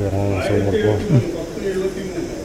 ഇറങ്ങുന്ന സൗകര്യം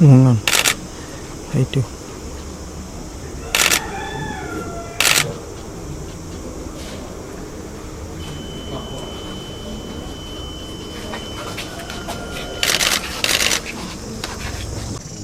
മൂന്നാണ് ഹൈറ്റ്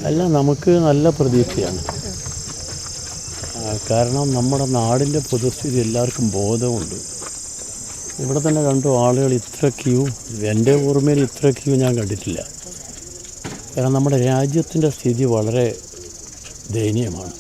അല്ല നമുക്ക് നല്ല പ്രതീക്ഷയാണ്. കാരണം നമ്മുടെ നാടിന്റെ പൊതുസ്ഥിതി എല്ലാവർക്കും ബോധമുണ്ട്. ഇവിടെ തന്നെ കണ്ടു ആളുകൾ ഇത്ര ക്യൂ എന്റെ ഓർമ്മയിൽ ഇത്ര ക്യൂ ഞാൻ കണ്ടിട്ടില്ല. കാരണം നമ്മുടെ രാജ്യത്തിന്റെ സ്ഥിതി വളരെ ദയനീയമാണ്.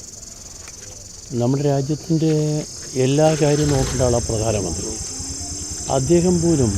നമ്മുടെ രാജ്യത്തിന്റെ എല്ലാ കാര്യവും നോക്കേണ്ട ആളാണ് പ്രധാനമന്ത്രി. അദ്ദേഹം പോലും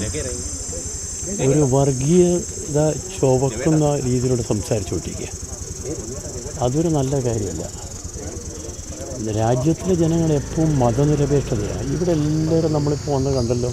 ഒരു വർഗീയത ചുവക്കുന്ന രീതിയിലൂടെ സംസാരിച്ചുകൊണ്ടിരിക്കുക. അതൊരു നല്ല കാര്യമല്ല. രാജ്യത്തിലെ ജനങ്ങൾ എപ്പോഴും മതനിരപേക്ഷതയാണ്. ഇവിടെ എല്ലാവരും നമ്മളിപ്പോൾ വന്ന് കണ്ടല്ലോ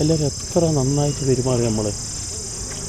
എല്ലാവരും എത്ര നന്നായിട്ട് പെരുമാറി നമ്മൾ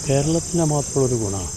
കേരളത്തിന്റെ മാത്രമുള്ളൊരു ഗുണമാണ്.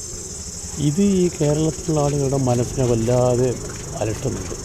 ഇത് ഈ കേരളത്തിലുള്ള ആളുകളുടെ മനസ്സിനെ വല്ലാതെ അലട്ടുന്നുണ്ട്.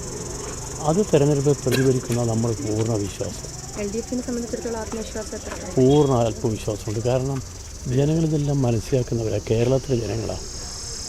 അത് തെരഞ്ഞെടുപ്പ് പ്രതിഫലിക്കുന്ന നമ്മൾ പൂർണ വിശ്വാസം. പൂർണ അല്പവിശ്വാസമുണ്ട്. കാരണം ജനങ്ങളിതെല്ലാം മനസ്സിലാക്കുന്നവരാണ് കേരളത്തിലെ ജനങ്ങളാണ്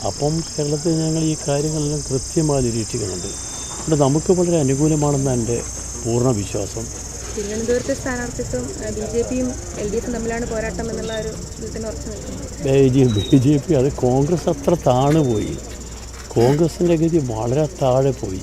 അപ്പം കേരളത്തിലെ ജനങ്ങൾ ഈ കാര്യങ്ങളെല്ലാം കൃത്യമായി നിരീക്ഷിക്കുന്നുണ്ട്. അതുകൊണ്ട് നമുക്ക് വളരെ അനുകൂലമാണെന്ന് എന്റെ പൂർണ വിശ്വാസം. തിരുവനന്തപുരത്തെ സ്ഥാനാർത്ഥിത്വം ബി ജെ പിയും എൽ ഡി എഫും തമ്മിലാണ് പോരാട്ടം എന്നുള്ള ഒരു ഇതിൽ തന്നെ ഉറച്ചു നിൽക്കുന്നത്. ബി ജെ പി അത് കോൺഗ്രസ് അത്ര താണു പോയി. കോൺഗ്രസിന്റെ ഗതി വളരെ താഴെ പോയി.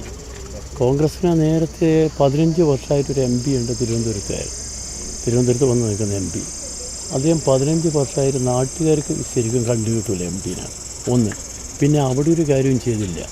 കോൺഗ്രസ്സിന് നേരത്തെ പതിനഞ്ച് വർഷമായിട്ടൊരു എം പി ഉണ്ട് തിരുവനന്തപുരത്തുകാരൻ തിരുവനന്തപുരത്ത് വന്ന് നിൽക്കുന്ന എം പി. അദ്ദേഹം പതിനഞ്ച് വർഷമായിട്ട് നാട്ടുകാർക്ക് ശരിക്കും കണ്ടു കിട്ടൂല എം പിനാണ് ഒന്ന് പിന്നെ അവിടെ ഒരു കാര്യവും ചെയ്തില്ല.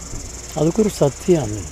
അതൊക്കെ ഒരു സത്യമാണ്.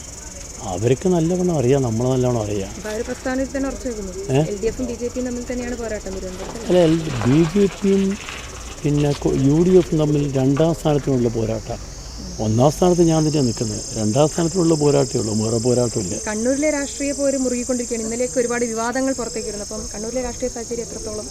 അവർക്ക് നല്ലവണ്ണം അറിയാം നമ്മൾ നല്ലവണ്ണം അറിയാം. തിരുവനന്തപുരത്ത്. അല്ല ബി ജെ പിയും പിന്നെ യു ഡി എഫും തമ്മിൽ രണ്ടാം സ്ഥാനത്തിനുള്ള പോരാട്ടം. ഒന്നാം സ്ഥാനത്ത് ഞാൻ തന്നെയാണ് നിൽക്കുന്നത്. രണ്ടാം സ്ഥാനത്തിനുള്ള പോരാട്ടമേ ഉള്ളൂ. വേറെ പോരാട്ടമില്ല കണ്ണൂരിലെ രാഷ്ട്രീയ പോര് മുറുകിക്കൊണ്ടിരിക്കുകയാണ്. ഇന്നലെയൊക്കെ ഒരുപാട് വിവാദങ്ങൾ പുറത്തേക്ക് വരുന്നു അപ്പം കണ്ണൂരിലെ രാഷ്ട്രീയ സാഹചര്യം എത്രത്തോളം?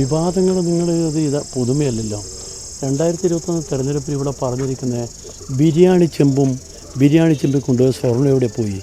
വിവാദങ്ങൾ നിങ്ങൾ ഇത് ഇതാ പുതുമയല്ലല്ലോ. രണ്ടായിരത്തി ഇരുപത്തൊന്ന് തെരഞ്ഞെടുപ്പിൽ ഇവിടെ പറഞ്ഞിരിക്കുന്ന ബിരിയാണി ചെമ്പും ബിരിയാണി ചെമ്പും കൊണ്ടുപോയി സ്വർണം എവിടെ പോയി?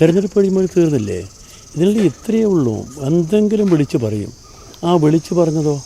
തെരഞ്ഞെടുപ്പ് കഴിയുമ്പോൾ തീർന്നില്ലേ? ഇതിനുള്ള ഇത്രയേ ഉള്ളൂ. എന്തെങ്കിലും വിളിച്ചു പറയും. ആ വിളിച്ചു പറഞ്ഞതോ?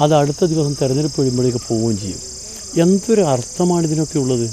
അത് അടുത്ത ദിവസം തിരഞ്ഞെടുപ്പ് കഴിയുമ്പോഴേക്ക് പോവുകയും ചെയ്യും. എന്തൊരു അർത്ഥമാണ് ഇതിനൊക്കെ ഉള്ളത്?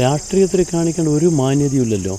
രാഷ്ട്രീയത്തിൽ കാണിക്കേണ്ട ഒരു മാന്യതയില്ലല്ലോ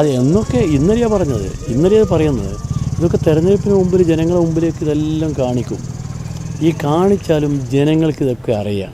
അത് എന്നൊക്കെ ഇന്നലെയാണ് പറഞ്ഞത്. ഇന്നലെയാണ് പറയുന്നത്. ഇതൊക്കെ തെരഞ്ഞെടുപ്പിന് മുമ്പിൽ ജനങ്ങളുടെ മുമ്പിലേക്ക് ഇതെല്ലാം കാണിക്കും. ഈ കാണിച്ചാലും ജനങ്ങൾക്ക് ഇതൊക്കെ അറിയാം.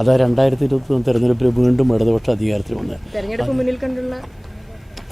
അതാ രണ്ടായിരത്തി ഇരുപത്തൊന്ന് തെരഞ്ഞെടുപ്പിൽ വീണ്ടും ഇടതുപക്ഷ അധികാരത്തിൽ വന്ന് തെരഞ്ഞെടുപ്പ് മുന്നിൽ കണ്ടുള്ള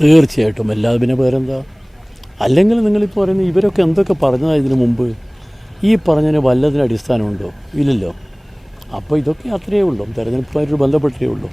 തീർച്ചയായിട്ടും. എല്ലാ പിന്നെ പേരെന്താ അല്ലെങ്കിൽ നിങ്ങളിപ്പോൾ പറയുന്നത് ഇവരൊക്കെ എന്തൊക്കെ പറഞ്ഞതാണ് ഇതിനു മുമ്പ്? ഈ പറഞ്ഞതിന് വല്ലതിന് അടിസ്ഥാനമുണ്ടോ? ഇല്ലല്ലോ. അപ്പോൾ ഇതൊക്കെ അത്രയേ ഉള്ളൂ. തെരഞ്ഞെടുപ്പുമായിട്ട് ബന്ധപ്പെട്ടേ ഉള്ളൂ.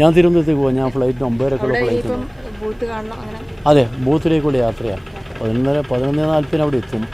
ഞാൻ തിരുവനന്തപുരത്തേക്ക് പോകാം ഞാൻ ഫ്ലൈറ്റ് ഒമ്പതരക്കുള്ള ഉള്ള ഫ്ലൈറ്റ് അതെ ബൂത്തിലേക്കുള്ള യാത്രയാണ് പതിനൊന്നര പതിനൊന്ന് നാൽപ്പതിന് അവിടെ എത്തും.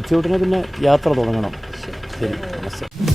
എത്തിയോട്ടിനെ പിന്നെ യാത്ര തുടങ്ങണം. ശരി. നമസ്തേ